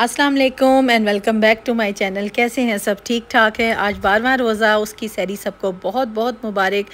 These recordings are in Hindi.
अस्सलाम वालेकुम and welcome back to my channel कैसे हैं सब? ठीक ठाक हैं? आज बारहवा रोज़ा, उसकी सैरी सबको बहुत बहुत मुबारक।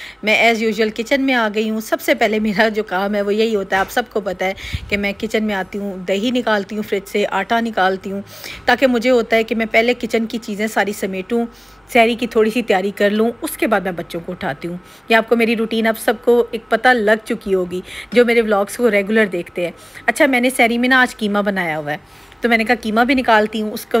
मैं एज़ यूजुअल किचन में आ गई हूँ। सबसे पहले मेरा जो काम है, वो यही होता है, आप सबको पता है कि मैं किचन में आती हूँ, दही निकालती हूँ फ्रिज से आटा निकालती हूँ, ताकि मुझे होता है कि मैं पहले किचन की चीज़ें सारी समेटूँ, सैरी की थोड़ी सी तैयारी कर लूँ, उसके बाद मैं बच्चों को उठाती हूँ। ये आपको मेरी रूटीन अब सबको एक पता लग चुकी होगी, जो मेरे व्लॉग्स को रेगुलर देखते हैं। अच्छा मैंने सैरी में ना आज कीमा बनाया हुआ है। तो मैंने कहा, कीमा भी निकालती हूँ, उसको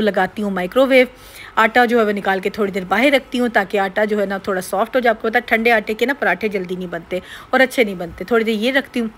लगाती हूँ माइक्रोवेव आटा जो है वो निकाल के थोड़ी देर बाहर रखती हूँ ताकि आटा जो है ना थोड़ा सॉफ्ट हो जाए। आपको पता ठंडे आटे के ना पराठे जल्दी नहीं बनते और अच्छे नहीं बनते। थोड़ी देर ये रखती हूँ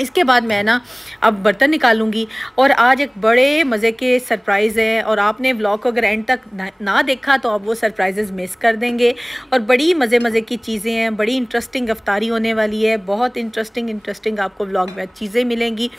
इसके बाद मैं ना अब बर्तन निकालूँगी और आज एक बड़े मज़े के सरप्राइज़ हैं और आपने व्लॉग को अगर एंड तक ना, देखा तो आप वो सरप्राइजेज़ मिस कर देंगे। और बड़ी मज़े मज़े की चीज़ें हैं बड़ी इंटरेस्टिंग अफ्तारी होने वाली है बहुत इंटरेस्टिंग इंटरेस्टिंग आपको व्लॉग में चीज़ें मिलेंगी।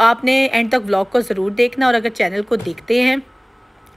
आपने एंड तक व्लॉग को ज़रूर देखना और अगर चैनल को देखते हैं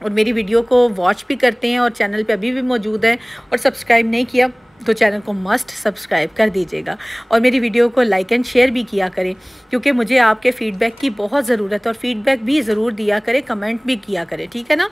और मेरी वीडियो को वॉच भी करते हैं और चैनल पर अभी भी मौजूद है और सब्सक्राइब नहीं किया तो चैनल को मस्ट सब्सक्राइब कर दीजिएगा और मेरी वीडियो को लाइक एंड शेयर भी किया करें, क्योंकि मुझे आपके फ़ीडबैक की बहुत ज़रूरत है और फ़ीडबैक भी ज़रूर दिया करें कमेंट भी किया करें, ठीक है ना?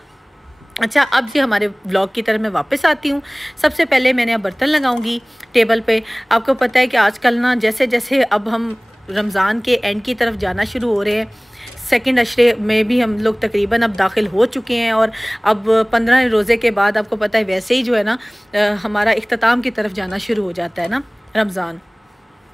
अच्छा अब जी हमारे ब्लॉग की तरफ़ मैं वापस आती हूँ। सबसे पहले मैंने अब बर्तन लगाऊँगी टेबल पे। आपको पता है कि आजकल ना जैसे जैसे अब हम रमज़ान के एंड की तरफ़ जाना शुरू हो रहे हैं सेकेंड अशरे में भी हम लोग तकरीबन अब दाखिल हो चुके हैं और अब पंद्रह रोज़े के बाद आपको पता है, वैसे ही जो है ना हमारा अख्ताम की तरफ़ जाना शुरू हो जाता है ना, रमज़ान।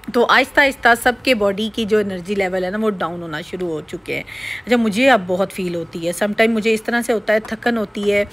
तो आहिस्ता आहिस्ता सबके बॉडी की जो एनर्जी लेवल है ना, वो डाउन होना शुरू हो चुके हैं। अच्छा मुझे अब बहुत फील होती है। समटाइम मुझे इस तरह से होता है, थकन होती है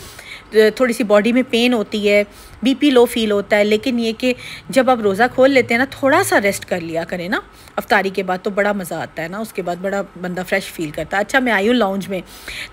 थोड़ी सी बॉडी में पेन होती है बीपी लो फील होता है, लेकिन ये कि जब आप रोज़ा खोल लेते हैं ना थोड़ा सा रेस्ट कर लिया करें ना, अफ्तारी के बाद तो बड़ा मज़ा आता है ना, उसके बाद बड़ा बंदा फ्रेश फील करता है। अच्छा मैं आई हूँ लाउंज में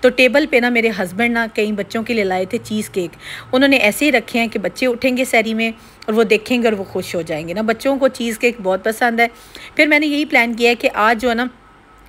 तो टेबल पे ना मेरे हस्बैंड ना कई बच्चों के लिए लाए थे चीज़ केक उन्होंने ऐसे ही रखे हैं कि बच्चे उठेंगे सैरी में और वो देखेंगे और वो खुश हो जाएँगे। ना, बच्चों को चीज़ केक बहुत पसंद है। फिर मैंने यही प्लान किया है कि आज जो है ना,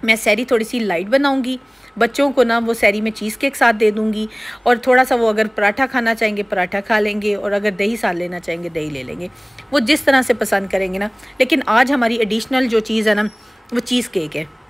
मैं सैरी थोड़ी सी लाइट बनाऊँगी। बच्चों को ना, वो सैरी में चीज़ केक साथ दे दूँगी और थोड़ा सा वो अगर पराठा खाना चाहेंगे, पराठा खा लेंगे और अगर दही साथ लेना चाहेंगे, दही ले लेंगे। वो जिस तरह से पसंद करेंगे ना। लेकिन आज हमारी एडिशनल जो चीज़ है ना, वो चीज़ केक है।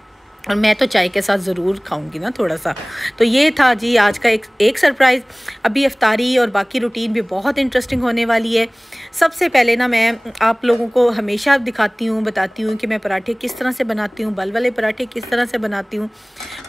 और मैं तो चाय के साथ ज़रूर खाऊँगी ना थोड़ा सा। तो ये था जी आज का एक एक सरप्राइज़ अभी अफ्तारी और बाकी रूटीन भी बहुत इंटरेस्टिंग होने वाली है। सबसे पहले ना मैं आप लोगों को हमेशा दिखाती हूँ, बताती हूँ कि मैं पराठे किस तरह से बनाती हूँ, बल वाले पराठे किस तरह से बनाती हूँ।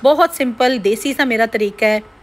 बहुत सिंपल देसी सा मेरा तरीका है।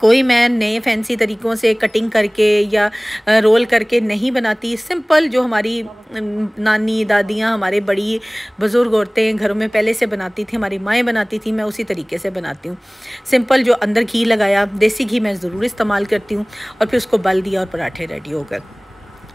कोई मैं नए फैंसी तरीक़ों से कटिंग करके या रोल करके नहीं बनाती। सिंपल जो हमारी नानी, दादियाँ, हमारे बड़ी, बुज़ुर्ग औरतें घरों में पहले से बनाती थी, हमारी माएँ बनाती थी, मैं उसी तरीके से बनाती हूँ। सिंपल जो अंदर घी लगाया, देसी घी मैं ज़रूर इस्तेमाल करती हूँ और फिर उसको बल दिया और पराठे रेडी हो गए।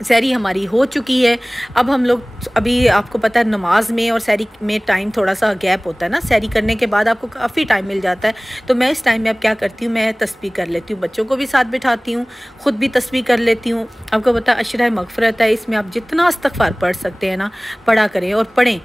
सैरी हमारी हो चुकी है। अब हम लोग अभी आपको पता है नमाज़ में और सैरी में टाइम थोड़ा सा गैप होता है ना। सैरी करने के बाद आपको काफ़ी टाइम मिल जाता है। तो मैं इस टाइम में अब क्या करती हूँ, मैं तस्वीर कर लेती हूँ। बच्चों को भी साथ बिठाती हूँ, ख़ुद भी तस्वीर कर लेती हूँ। आपको पता है अशरा मगफ़रत है, इसमें आप जितना अस्तफ़ार पढ़ सकते हैं ना, पढ़ा करें और पढ़ें।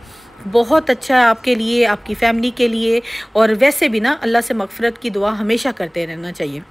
बहुत अच्छा है आपके लिए, आपकी फ़ैमिली के लिए और वैसे भी ना, अल्लाह से मगफ़रत की दुआ हमेशा करते रहना चाहिए।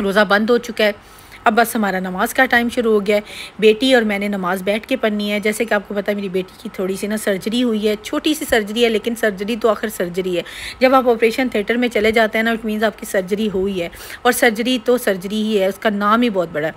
रोज़ा बंद हो चुका है। अब बस हमारा नमाज़ का टाइम शुरू हो गया है। बेटी और मैंने नमाज़ बैठ के पढ़नी है। जैसे कि आपको पता है, मेरी बेटी की थोड़ी सी ना सर्जरी हुई है। छोटी सी सर्जरी है, लेकिन सर्जरी तो आखिर सर्जरी है। जब आप ऑपरेशन थिएटर में चले जाते हैं ना इट मीन्स आपकी सर्जरी हुई है और सर्जरी तो सर्जरी ही है, उसका नाम ही बहुत बड़ा है।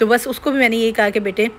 तो बस उसको भी मैंने ये कहा कि बेटे,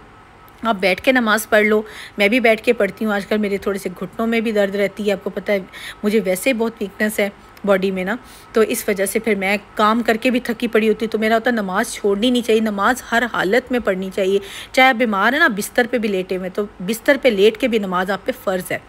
आप बैठ के नमाज़ पढ़ लो। मैं भी बैठ के पढ़ती हूँ। आजकल मेरे थोड़े से घुटनों में भी दर्द रहती है। आपको पता है, मुझे वैसे बहुत वीकनेस है। बॉडी में ना तो इस वजह से फिर मैं काम करके भी थकी पड़ी होती तो मेरा होता नमाज़ छोड़नी नहीं चाहिए, नमाज़ हर हालत में पढ़नी चाहिए। चाहे आप बीमार है ना, बिस्तर पे भी लेटे हुए तो बिस्तर पे लेट के भी नमाज़ आप पे फ़र्ज़ है।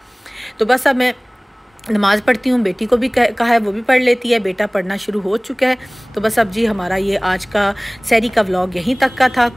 तो बस अब मैं नमाज़ पढ़ती हूँ, बेटी को भी कहा है, वो भी पढ़ लेती है, बेटा पढ़ना शुरू हो चुका है। तो बस अब जी हमारा ये आज का सैरी का व्लॉग यहीं तक का था।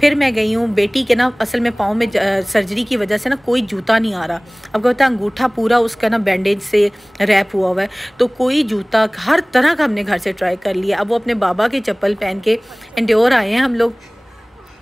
फिर मैं गई हूँ, बेटी के ना असल में पाँव में सर्जरी की वजह से ना कोई जूता नहीं आ रहा। अब कहता अंगूठा पूरा उसका ना बैंडेज से रैप हुआ हुआ है। तो कोई जूता, हर तरह का हमने घर से ट्राई कर लिया। अब वो अपने बाबा की चप्पल पहन के इंडोर आए हैं हम लोग।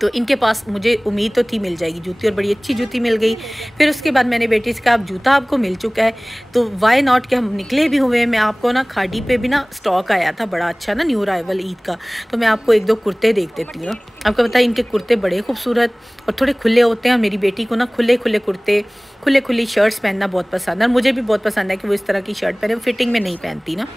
तो इनके पास मुझे उम्मीद तो थी मिल जाएगी जूती और बड़ी अच्छी जूती मिल गई। फिर उसके बाद मैंने बेटी से कहा, अब जूता आपको मिल चुका है। तो वाई नॉट के हम निकले भी हुए मैं आपको ना खाड़ी पे भी ना स्टॉक आया था, बड़ा अच्छा ना न्यू अराइवल ईद का। तो मैं आपको एक दो कुर्ते देख देती हूँ। आपको पता है इनके कुर्ते बड़े खूबसूरत और थोड़े खुले होते हैं मेरी बेटी को ना खुले खुले कुर्ते, खुले, खुली शर्ट्स पहनना बहुत पसंद है। और मुझे भी बहुत पसंद है कि वो इस तरह की शर्ट पहने फिटिंग में नहीं पहनती ना।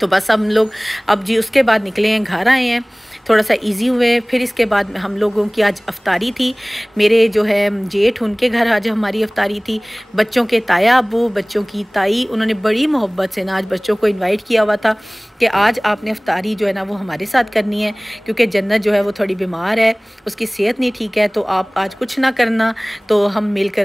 तो बस हम लोग अब जी उसके बाद निकले हैं, घर आए हैं। थोड़ा सा इजी हुए। फिर इसके बाद हम लोगों की आज अफ्तारी थी। मेरे जो है, जेठ, उनके घर आज हमारी अफ्तारी थी। बच्चों के ताया अबू, बच्चों की ताई, उन्होंने बड़ी मोहब्बत से ना आज बच्चों को इन्वाइट किया हुआ था कि आज आपने अफ्तारी जो है ना, वो हमारे साथ करनी है। क्योंकि जन्नत जो है, वो थोड़ी बीमार है, उसकी सेहत नहीं ठीक है तो आप आज कुछ ना करना तो हम मिलकर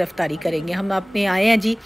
अफ्तारी करेंगे। हम अपने आए हैं जी।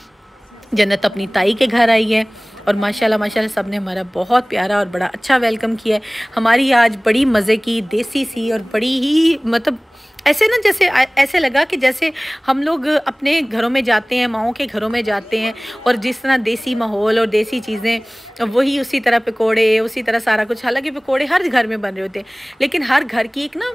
जन्नत अपनी ताई के घर आई है और माशाल्लाह माशाल्लाह सबने हमारा बहुत प्यारा और बड़ा अच्छा वेलकम किया है। हमारी आज बड़ी मज़े की, देसी सी और बड़ी ही मतलब ऐसे ना जैसे ऐसे लगा कि जैसे हम लोग अपने घरों में जाते हैं, माओ के घरों में जाते हैं और जिस तरह देसी माहौल और देसी चीज़ें, वही उसी तरह पकोड़े, उसी तरह सारा कुछ, हालाँकि पकोड़े हर घर में बन रहे होते हैं, लेकिन हर घर की एक ना,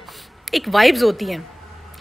एक वाइब्स होती हैं।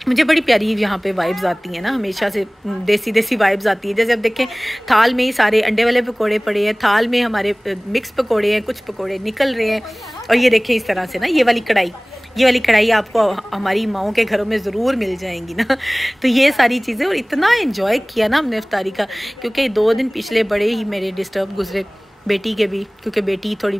मुझे बड़ी प्यारी यहाँ पे वाइब्स आती हैं ना, हमेशा से देसी देसी वाइब्स आती है। जैसे अब देखें, थाल में ही सारे अंडे वाले पकोड़े पड़े हैं, थाल में हमारे मिक्स पकोड़े हैं, कुछ पकोड़े निकल रहे हैं। और ये देखें इस तरह से ना, ये वाली कढ़ाई, ये वाली कढ़ाई आपको हमारी माओ के घरों में ज़रूर मिल जाएँगी ना। तो ये सारी चीज़ें, और इतना इन्जॉय किया ना हमने अफ्तारी का, क्योंकि दो दिन पिछले बड़े ही मेरे डिस्टर्ब गुजरे बेटी के भी, क्योंकि बेटी थोड़ी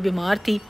बीमार थी।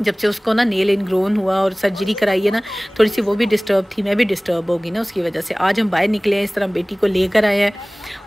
जब से उसको ना नेल इनग्रोन हुआ और सर्जरी कराई है ना, थोड़ी सी वो भी डिस्टर्ब थी, मैं भी डिस्टर्ब होगी ना उसकी वजह से। आज हम बाहर निकले हैं, इस तरह बेटी को लेकर आए हैं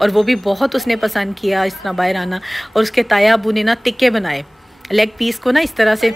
और वो भी बहुत उसने पसंद किया इस तरह बाहर आना और उसके ताया अबू ने ना तिक्के बनाए। लेग पीस को ना इस तरह से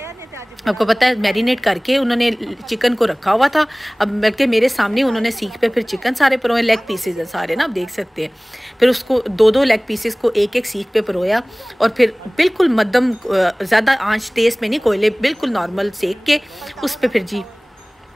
आपको पता है मैरिनेट करके उन्होंने चिकन को रखा हुआ था। अब बल्कि मेरे सामने उन्होंने सीख पे फिर चिकन सारे परोए लेग पीसेज है सारे ना, आप देख सकते हैं। फिर उसको दो दो लेग पीसेस को एक एक सीख पे परोया और फिर बिल्कुल मध्यम ज़्यादा आँच तेज़ में नहीं, कोयले बिल्कुल नॉर्मल सेक के उस पर फिर जी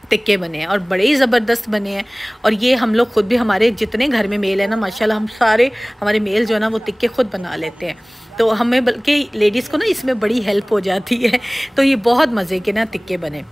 टिक्के बने हैं और बड़े ही ज़बरदस्त बने हैं। और ये हम लोग खुद भी, हमारे जितने घर में मेल है ना, माशाल्लाह, हम सारे, हमारे मेल जो है ना, वो टिक्के खुद बना लेते हैं। तो हमें बल्कि लेडीज़ को ना इसमें बड़ी हेल्प हो जाती है। तो ये बहुत मज़े के ना टिक्के बने।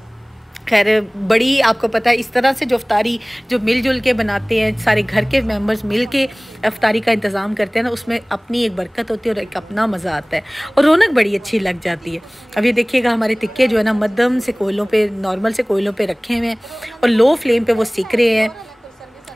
खैर, बड़ी आपको पता है, इस तरह से जो अफ्तारी, जो मिलजुल के बनाते हैं, सारे घर के मेंबर्स मिल के अफ्तारी का इंतज़ाम करते हैं ना, उसमें अपनी एक बरकत होती है और एक अपना मज़ा आता है। और रौनक बड़ी अच्छी लग जाती है। अब ये देखिएगा, हमारे तिक्के जो है ना, मध्यम से कोयलों पे नॉर्मल से कोयलों पे रखे हुए हैं और लो फ्लेम पे वो सीख रहे हैं।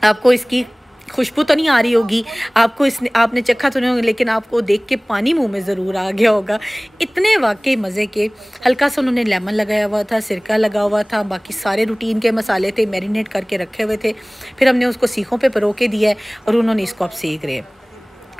आपको इसकी खुशबू तो नहीं आ रही होगी। आपको इस आपने चखा तो नहीं होगा, लेकिन आपको देख के पानी मुँह में ज़रूर आ गया होगा। इतने वाकई मज़े के। हल्का सा उन्होंने लेमन लगाया हुआ था, सिरका लगा हुआ था, बाकी सारे रूटीन के मसाले थे मैरिनेट करके रखे हुए थे। फिर हमने उसको सीखों पे परो के दिया है और उन्होंने इसको आप सेक रहे हैं।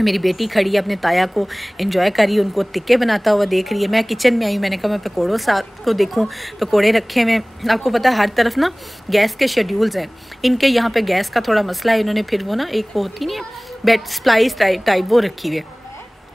मेरी बेटी खड़ी है, अपने ताया को एंजॉय करी उनको तिक्के बनाता हुआ देख रही है। मैं किचन में आई मैंने कहा, मैं पकौड़ों साथ को देखूँ, पकौड़े रखे हुए आपको पता है, हर तरफ़ ना गैस के शेड्यूल्स हैं। इनके यहाँ पे गैस का थोड़ा मसला है, इन्होंने फिर वो ना एक वो होती नहीं है बेड स्प्लाइस टाइप टाइप वो रखी हुई है।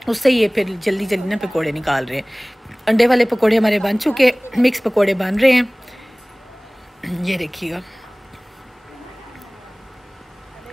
उससे ये फिर जल्दी जल्दी ना पकौड़े निकाल रहे हैं। अंडे वाले पकौड़े हमारे बन चुके मिक्स पकौड़े बन रहे हैं। ये देखिएगा।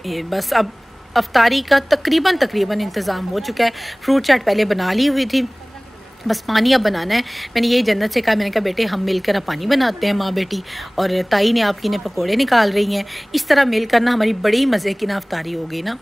ये बस अब अफ्तारी का तकरीबन तकरीबन इंतज़ाम हो चुका है। फ्रूट चाट पहले बना ली हुई थी, बस पानी अब बनाना है। मैंने यही जन्नत से कहा, मैंने कहा, बेटे, हम मिलकर अब पानी बनाते हैं, माँ बेटी, और ताई ने आपकी ने पकोड़े निकाल रही हैं। इस तरह मिलकर ना हमारी बड़ी मज़े की ना अफ्तारी हो गई ना।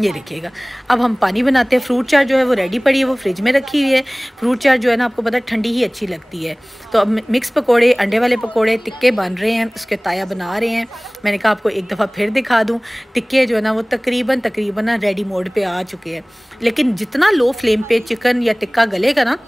ये देखिएगा। अब हम पानी बनाते हैं। फ्रूट चाट जो है वो रेडी पड़ी है, वो फ्रिज में रखी हुई है। फ्रूट चाट जो है ना, आपको पता ठंडी ही अच्छी लगती है। तो अब मिक्स पकोड़े, अंडे वाले पकोड़े, टिक्के बन रहे हैं, उसके ताया बना रहे हैं। मैंने कहा आपको एक दफ़ा फिर दिखा दूँ। टिक्के जो है ना, वो तकरीबन तकरीबन ना रेडी मोड पर आ चुके हैं। लेकिन जितना लो फ्लेम पर चिकन या टिक्का गलेगा ना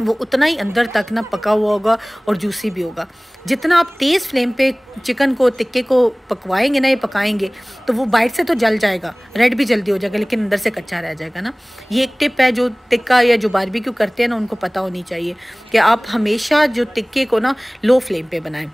वो उतना ही अंदर तक ना पका हुआ होगा और जूसी भी होगा। जितना आप तेज़ फ्लेम पे चिकन को, टिक्के को पकवाएँगे ना, ये पकाएँगे तो वो बाइट से तो जल जाएगा। रेड भी जल्दी हो जाएगा, लेकिन अंदर से कच्चा रह जाएगा ना। ये एक टिप है जो टिक्का या जो बारबेक्यू करते हैं ना, उनको पता होनी चाहिए कि आप हमेशा जो टिक्के को ना लो फ्लेम पर बनाएँ।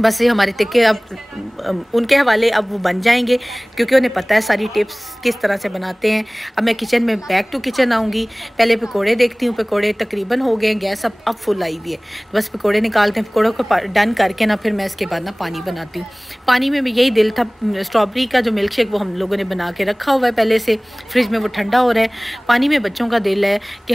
बस ये हमारे टिक्के अब उनके हवाले अब वो बन जाएँगे, क्योंकि उन्हें पता है सारी टिप्स किस तरह से बनाते हैं। अब मैं किचन में बैक टू किचन आऊँगी। पहले पकोड़े देखती हूँ, पकोड़े तकरीबन हो गए गैस अब अब फुल आई हुई है। तो बस पकोड़े निकालते हैं, पकौड़ों को डन करके ना फिर मैं इसके बाद ना पानी बनाती हूँ। पानी में यही दिल था स्ट्रॉबेरी का जो मिल्क शेक वो हम लोगों ने बना के रखा हुआ है, पहले से फ्रिज में वो ठंडा हो रहा है। पानी में बच्चों का दिल है कि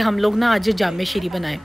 हम लोग ना आज जाम शीरी बनाएँ।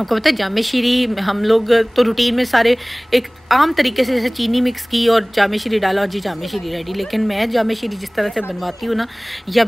आपको पता है जामे शीरी हम लोग तो रूटीन में सारे एक आम तरीके से जैसे चीनी मिक्स की और जामे शीरी डाला और जी जामे शीरी रेडी लेकिन मैं जामे शीरी जिस तरह से बनवाती हूँ ना, या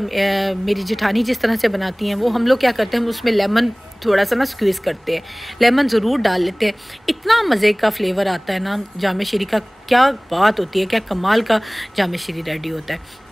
मेरी जेठानी जिस तरह से बनाती हैं, वो हम लोग क्या करते हैं, हम उसमें लेमन थोड़ा सा ना स्क्वीज़ करते हैं। लेमन ज़रूर डाल लेते हैं। इतना मज़े का फ्लेवर आता है ना जामे शीरी का, क्या बात होती है, क्या कमाल का जामे शीरी रेडी होता है।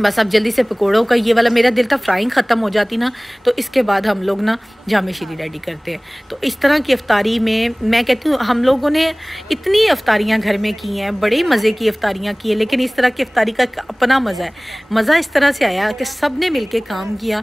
बस अब जल्दी से पकौड़ों का ये वाला, मेरा दिल था फ्राइंग ख़त्म हो जाती ना तो इसके बाद हम लोग ना जामे शीरी रेडी करते हैं। तो इस तरह की अफ्तारी में, मैं कहती हूँ, हम लोगों ने इतनी अफ्तारियाँ घर में की हैं, बड़े मज़े की अफ्तारियाँ की हैं, लेकिन इस तरह की अफ्तारी का अपना मज़ा है। मज़ा इस तरह से आया कि सबने मिल काम किया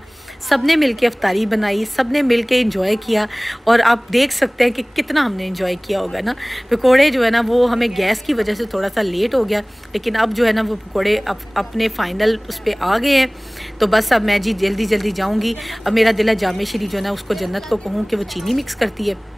सबने मिल के अफ्तारी बनाई सबने मिल के इंजॉय किया और आप देख सकते हैं कि कितना हमने इंजॉय किया होगा ना। पकौड़े जो है ना वो हमें गैस की वजह से थोड़ा सा लेट हो गया लेकिन अब जो है ना वो पकौड़े अप, अपने फाइनल उस पर आ गए हैं। तो बस अब मैं जी जल्दी जल्दी जाऊँगी। अब मेरा दिला जामे श्री जो है ना उसको जन्नत को कहूँ कि वो चीनी मिक्स करती है।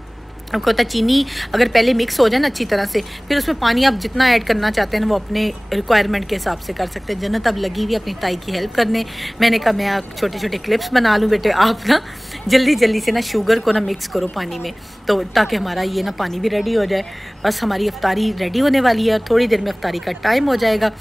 आपको होता है, चीनी अगर पहले मिक्स हो जाए ना अच्छी तरह से, फिर उसमें पानी आप जितना ऐड करना चाहते हैं ना वो अपने रिक्वायरमेंट के हिसाब से कर सकते हैं। जन्नत, अब लगी हुई अपनी ताई की हेल्प करने। मैंने कहा, मैं छोटे छोटे क्लिप्स बना लूँ बेटे, आप ना जल्दी जल्दी से ना शुगर को ना मिक्स करो पानी में तो ताकि हमारा ये ना पानी भी रेडी हो जाए। बस हमारी अफ्तारी रेडी होने वाली है और थोड़ी देर में अफ्तारी का टाइम हो जाएगा।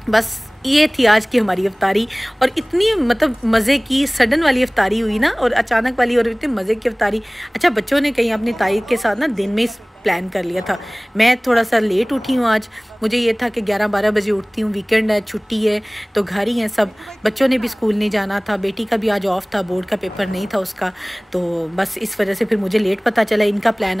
बस ये थी आज की हमारी अफ्तारी और इतनी मतलब मज़े की, सडन वाली अफ्तारी हुई ना, और अचानक वाली और इतनी मज़े की अफ्तारी अच्छा बच्चों ने कहीं अपनी ताई के साथ ना दिन में प्लान कर लिया था। मैं थोड़ा सा लेट उठी हूँ आज। मुझे ये था कि 11-12 बजे उठती हूँ वीकेंड है, छुट्टी है तो घर ही हैं सब। बच्चों ने भी स्कूल नहीं जाना था, बेटी का भी आज ऑफ़ था बोर्ड का पेपर नहीं था उसका। तो बस इस वजह से फिर मुझे लेट पता चला, इनका प्लान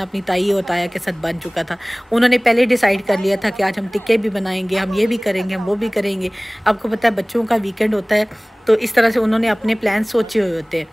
अपनी ताई और ताया के साथ बन चुका था। उन्होंने पहले डिसाइड कर लिया था कि आज हम टिक्के भी बनाएँगे, हम ये भी करेंगे, हम वो भी करेंगे। आपको पता है, बच्चों का वीकेंड होता है तो इस तरह से उन्होंने अपने प्लान सोचे हुए होते हैं।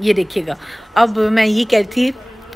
ये देखिएगा। अब मैं ये कहती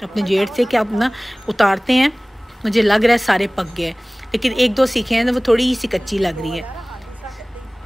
अपने जेठ से कि आप ना उतारते हैं। मुझे लग रहा है सारे पक गए। लेकिन एक दो सीखे हैं वो थोड़ी सी कच्ची लग रही है।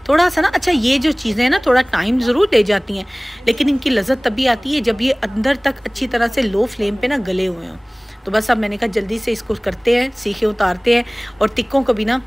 थोड़ा सा ना अच्छा ये जो चीज़ें हैं ना, थोड़ा टाइम ज़रूर ले जाती हैं। लेकिन इनकी लज्जत तभी आती है जब ये अंदर तक अच्छी तरह से लो फ्लेम पे ना गले हुए हों। तो बस अब मैंने कहा जल्दी से इसको करते हैं, सीखे, उतारते हैं और टिक्कों को भी ना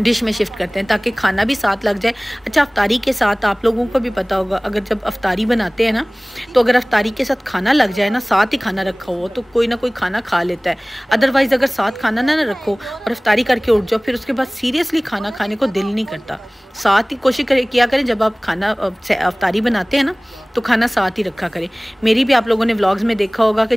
डिश में शिफ्ट करते हैं ताकि खाना भी साथ लग जाए। अच्छा अफ्तारी के साथ आप लोगों को भी पता होगा, अगर जब अफ्तारी बनाते हैं ना तो अगर अफ्तारी के साथ खाना लग जाए ना, साथ ही खाना रखा हो तो कोई ना कोई खाना खा लेता है। अदरवाइज़ अगर साथ खाना ना ना रखो और अफ्तारी करके उठ जाओ, फिर उसके बाद सीरियसली खाना खाने को दिल नहीं करता। साथ ही कोशिश करें, किया करें, जब आप खाना अफ्तारी बनाते हैं ना तो खाना साथ ही रखा करें। मेरी भी आप लोगों ने व्लॉग्स में देखा होगा कि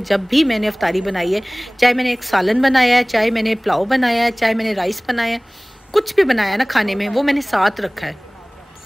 जब भी मैंने अफ्तारी बनाई है, चाहे मैंने एक सालन बनाया है, चाहे मैंने पुलाव बनाया है, चाहे मैंने राइस बनाया है कुछ भी बनाया ना खाने में, वो मैंने साथ रखा है।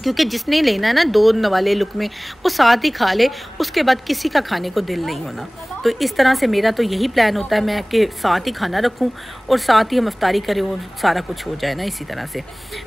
क्योंकि जिसने लेना है ना दो नवाले लुक में, वो साथ ही खा ले, उसके बाद किसी का खाने को दिल नहीं होना। तो इस तरह से मेरा तो यही प्लान होता है, मैं कि साथ ही खाना रखूँ और साथ ही हम अफ्तारी करें और सारा कुछ हो जाए ना इसी तरह से।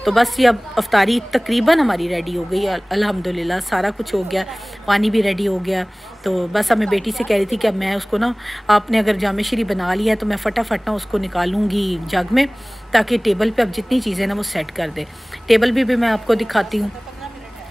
तो बस ये अब अफ्तारी तकरीबन हमारी रेडी हो गई अल्हम्दुलिल्लाह सारा कुछ हो गया, पानी भी रेडी हो गया। तो बस अब मैं बेटी से कह रही थी कि अब मैं उसको ना आपने अगर जाम बना लिया है तो मैं फटाफट ना उसको निकालूँगी जग में ताकि टेबल पे अब जितनी चीज़ें ना वो सेट कर दे। टेबल भी, भी मैं आपको दिखाती हूँ।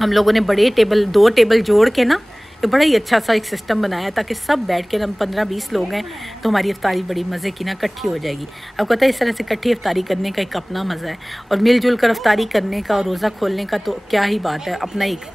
हम लोगों ने बड़े टेबल दो टेबल जोड़ के ना बड़ा ही अच्छा सा एक सिस्टम बनाया ताकि सब बैठ के हम पंद्रह बीस लोग हैं तो हमारी अफ्तारी बड़ी मज़े की ना इकट्ठी हो जाएगी। अब कहता है इस तरह से इकट्ठी अफ्तारी करने का एक अपना मज़ा है और मिलजुल कर अफ्तारी करने का और रोज़ा खोलने का तो क्या ही बात है अपना एक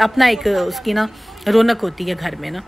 अपना एक, उसकी ना, रौनक होती है घर में ना।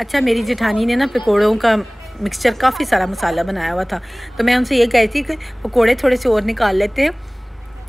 अच्छा मेरी जेठानी ने ना पकौड़ों का मिक्सचर काफ़ी सारा मसाला बनाया हुआ था। तो मैं उनसे ये कह थी कि पकौड़े थोड़े से और निकाल लेते हैं।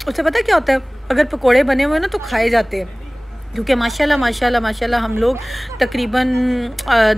उससे पता क्या होता है? अगर पकौड़े बने हुए ना तो खाए जाते हैं। क्योंकि माशाल्लाह माशाल्लाह माशाल्लाह, हम लोग तकरीबन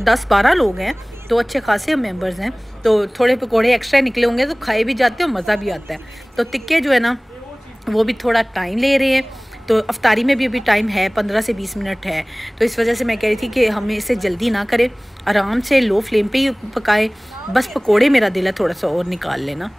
दस बारह लोग हैं। तो अच्छे खासे मेंबर्स हैं। तो थोड़े पकौड़े एक्स्ट्रा निकले होंगे तो खाए भी जाते हैं और मज़ा भी आता है। तो टिक्के जो है ना, वो भी थोड़ा टाइम ले रहे हैं। तो अफ्तारी में भी अभी टाइम है, पंद्रह से बीस मिनट है। तो इस वजह से मैं कह रही थी कि हमें इसे जल्दी ना करें, आराम से लो फ्लेम पे ही पकाए। बस पकोड़े मेरा दिल है थोड़ा सा और निकाल लेना।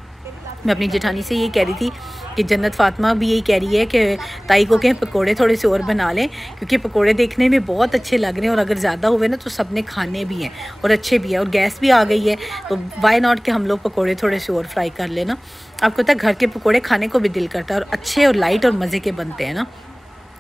मैं अपनी जेठानी से ये कह रही थी कि जन्नत फ़ातमा भी यही कह रही है कि ताई को कहें पकोड़े थोड़े से और बना लें, क्योंकि पकोड़े देखने में बहुत अच्छे लग रहे हैं और अगर ज़्यादा हुए ना तो सबने खाने भी हैं और अच्छे भी हैं और गैस भी आ गई है तो वाई नॉट के हम लोग पकौड़े थोड़े से और फ्राई कर लेना आपको पता घर के पकौड़े खाने को भी दिल करता है और अच्छे और लाइट और मज़े के बनते हैं ना।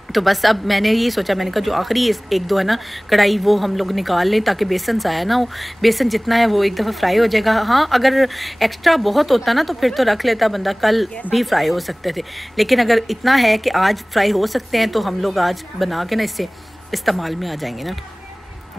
तो बस अब मैंने ये सोचा, मैंने कहा जो आखिरी एक दो है ना, कढ़ाई वो हम लोग निकाल लें ताकि बेसन से आया ना वो बेसन जितना है वो एक दफ़ा फ्राई हो जाएगा। हाँ अगर एक्स्ट्रा बहुत होता ना तो फिर तो रख लेता बंदा, कल भी फ्राई हो सकते थे। लेकिन अगर इतना है कि आज फ्राई हो सकते हैं तो हम लोग आज बना के ना इससे इस्तेमाल में आ जाएँगे ना।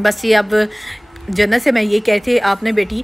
बस ये अब जन्नत से मैं ये कहती आपने बेटी,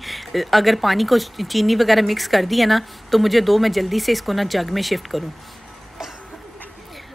अगर पानी को चीनी वगैरह मिक्स कर दी है ना तो मुझे दो, मैं जल्दी से इसको ना जग में शिफ्ट करूँ।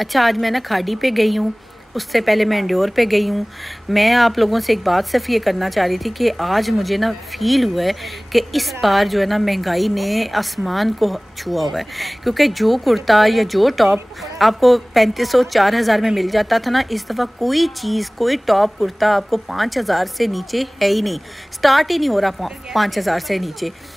अच्छा आज मैं ना खाड़ी पे गई हूँ। उससे पहले मैं इंडोर पे गई हूँ। मैं आप लोगों से एक बात सिर्फ़ ये करना चाह रही थी कि आज मुझे ना फील हुआ है कि इस बार जो है ना महँगाई ने आसमान को छुआ हुआ है। क्योंकि जो कुर्ता या जो टॉप आपको पैंतीस सौ, चार हज़ार में मिल जाता था ना, इस दफ़ा कोई चीज़, कोई टॉप कुर्ता आपको पाँच हज़ार से नीचे है ही नहीं। स्टार्ट ही नहीं हो रहा पाँच हज़ार से नीचे।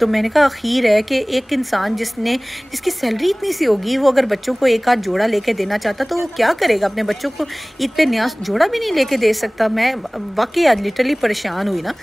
तो मैंने कहा, अखीर है कि एक इंसान जिसने, जिसकी सैलरी इतनी सी होगी, वो अगर बच्चों को एक आध जोड़ा लेके देना चाहता तो वो क्या करेगा? अपने बच्चों को इतने न्यास नया जोड़ा भी नहीं लेके दे सकता। मैं वाकई आज लिटरली परेशान हुई ना।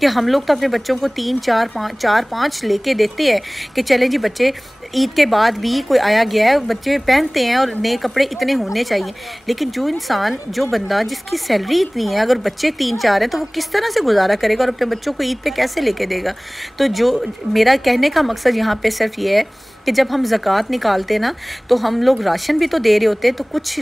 कि हम लोग तो अपने बच्चों को तीन, चार, पाँच चार, पाँच लेके देते हैं कि चले जी बच्चे, ईद के बाद भी कोई आया गया है, बच्चे पहनते हैं और नए कपड़े इतने होने चाहिए। लेकिन जो इंसान, जो बंदा जिसकी सैलरी इतनी है, अगर बच्चे तीन, चार हैं तो वो किस तरह से गुजारा करेगा और अपने बच्चों को ईद पर कैसे लेके देगा? तो जो, मेरा कहने का मकसद यहाँ पर सिर्फ़ ये है कि जब हम ज़क़़त निकालते ना तो हम लोग राशन भी तो दे रहे होते तो कुछ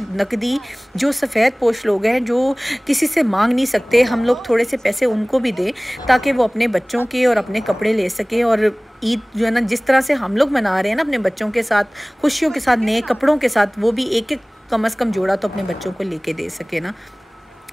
नकदी जो सफ़ेद पोश लोग हैं, जो किसी से मांग नहीं सकते, हम लोग थोड़े से पैसे उनको भी दें, ताकि वो अपने बच्चों के और अपने कपड़े ले सकें और ईद जो है ना, जिस तरह से हम लोग मना रहे हैं ना, अपने बच्चों के साथ, खुशियों के साथ, नए कपड़ों के साथ, वो भी एक एक कम अज़ कम जोड़ा तो अपने बच्चों को लेके दे सके ना।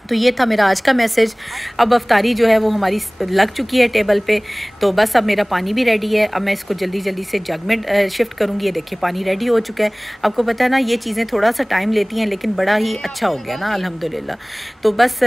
तो ये था मेरा आज का मैसेज। अब अफ्तारी जो है वो हमारी लग चुकी है टेबल पे। तो बस अब मेरा पानी भी रेडी है। अब मैं इसको जल्दी जल्दी से जग में शिफ्ट करूँगी। ये देखिए, पानी रेडी हो चुका है। आपको पता है ना, ये चीज़ें थोड़ा सा टाइम लेती हैं, लेकिन बड़ा ही अच्छा हो गया ना अलहमदिल्ला तो बस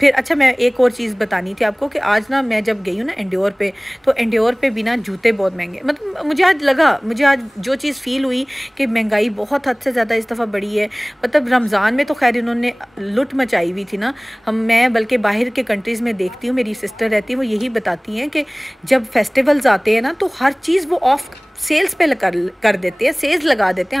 फिर अच्छा मैं एक और चीज़ बतानी थी आपको कि आज ना मैं जब गई हूँ ना इंडोर पर तो इंडोर पर बिना जूते बहुत महँगे मतलब मुझे आज लगा, मुझे आज जो चीज़ फ़ील हुई कि महँगाई बहुत हद से ज़्यादा इस दफ़ा बढ़ी है। मतलब रमज़ान में तो खैर इन्होंने लुट मचाई हुई थी ना हम, मैं बल्कि बाहर के कंट्रीज़ में देखती हूँ, मेरी सिस्टर रहती है, वो यही बताती हैं कि जब फेस्टिवल्स आते हैं ना तो हर चीज़ वो ऑफ़ सेल्स पे कर कर देते हैं सेल्स लगा देते हैं,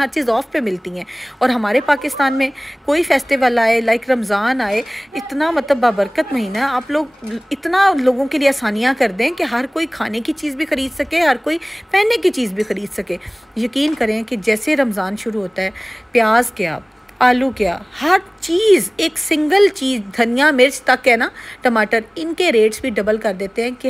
हर चीज़ ऑफ़ पे मिलती हैं। और हमारे पाकिस्तान में कोई फेस्टिवल आए लाइक रमज़ान आए, इतना मतलब बाबरकत महीना आप लोग इतना लोगों के लिए आसानियाँ कर दें कि हर कोई खाने की चीज़ भी ख़रीद सके, हर कोई पहनने की चीज़ भी ख़रीद सके। यकीन करें कि जैसे रमज़ान शुरू होता है, प्याज क्या आलू क्या? हर चीज़, एक सिंगल चीज़, धनिया, मिर्च तक है ना, टमाटर, इनके रेट्स भी डबल कर देते हैं कि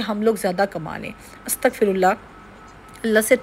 हम लोग ज़्यादा कमा लें। अस्तक फिर अल्लाह से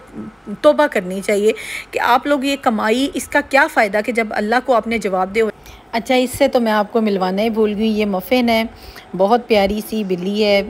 तोबा करनी चाहिए कि आप लोग ये कमाई, इसका क्या फ़ायदा कि जब अल्लाह को आपने जवाब दे अच्छा इससे तो मैं आपको मिलवाना ही भूल गई, ये मफ़िन है, बहुत प्यारी सी बिल्ली है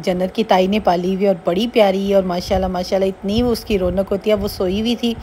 जन्नत की ताई ने पाली हुई और बड़ी प्यारी है और माशाल्लाह माशाल्लाह, इतनी वो उसकी रौनक होती है वो सोई हुई थी।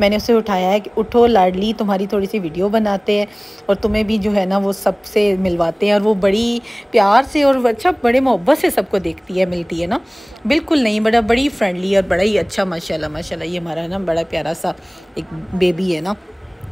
मैंने उसे उठाया है कि उठो, लाडली, तुम्हारी थोड़ी सी वीडियो बनाते हैं और तुम्हें भी जो है ना वो सबसे मिलवाते हैं और वो बड़ी प्यार से और अच्छा बड़े मोहब्बत से सबको देखती है, मिलती है ना। बिल्कुल नहीं, बड़ा, बड़ी फ्रेंडली और बड़ा ही अच्छा माशाल्लाह माशाल्लाह, ये हमारा ना बड़ा प्यारा सा एक बेबी है ना।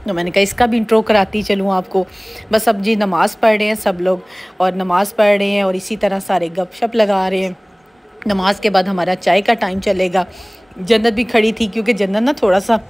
तो मैंने कहा, इसका भी इंट्रो कराती चलूँ आपको। बस अब जी नमाज़ पढ़ रहे हैं सब लोग और नमाज़ पढ़ रहे हैं और इसी तरह सारे गपशप लगा रहे हैं। नमाज़ के बाद हमारा चाय का टाइम चलेगा। जन्नत भी खड़ी थी क्योंकि जन्नत ना थोड़ा सा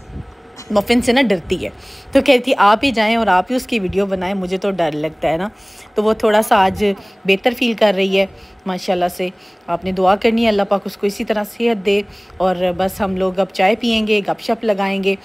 मफ़िन से ना डरती है। तो कहती थी, आप ही जाएँ और आप ही उसकी वीडियो बनाएँ, मुझे तो डर लगता है ना। तो वो थोड़ा सा आज बेहतर फील कर रही है, माशाल्लाह से। आपने दुआ करनी है, अल्लाह पाक उसको इसी तरह सेहत दे और बस हम लोग अब चाय पियेंगे, गपशप लगाएँगे।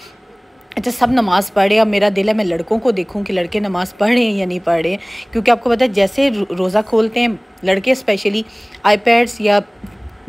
अच्छा सब नमाज़ पढ़े, अब मेरा दिल है, मैं लड़कों को देखूँ कि लड़के नमाज़ पढ़ रहे हैं या नहीं पढ़ रहे क्योंकि आपको पता है, जैसे रोज़ा खोलते हैं, लड़के स्पेशली आईपैड्स या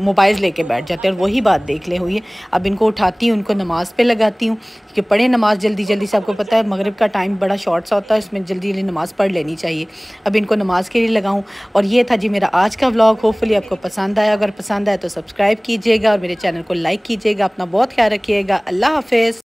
मोबाइल लेके बैठ जाते हैं और वही बात देख ले हुई है। अब इनको उठाती हूँ, उनको नमाज़ पे लगाती हूँ कि पढ़े नमाज़ जल्दी जल्दी से आपको पता है, मगरब का टाइम बड़ा शॉर्ट सा होता है इसमें जल्दी जल्दी नमाज़ पढ़ लेनी चाहिए। अब इनको नमाज़ के लिए लगाऊँ, और ये था जी मेरा आज का व्लॉग होपफुली आपको पसंद आया, अगर पसंद आया तो सब्सक्राइब कीजिएगा और मेरे चैनल को लाइक कीजिएगा, अपना बहुत ख्याल रखिएगा, अल्लाह हाफिज़।